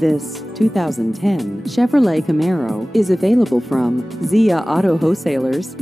This 2010 Chevrolet Camaro is available from Zia Auto Wholesalers.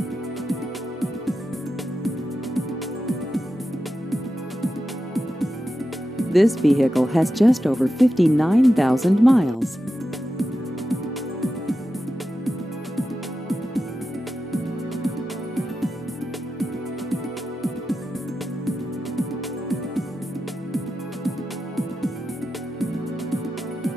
This vehicle has just over 59,000 miles.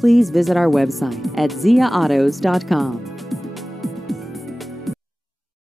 Please visit our website at ziaautos.com.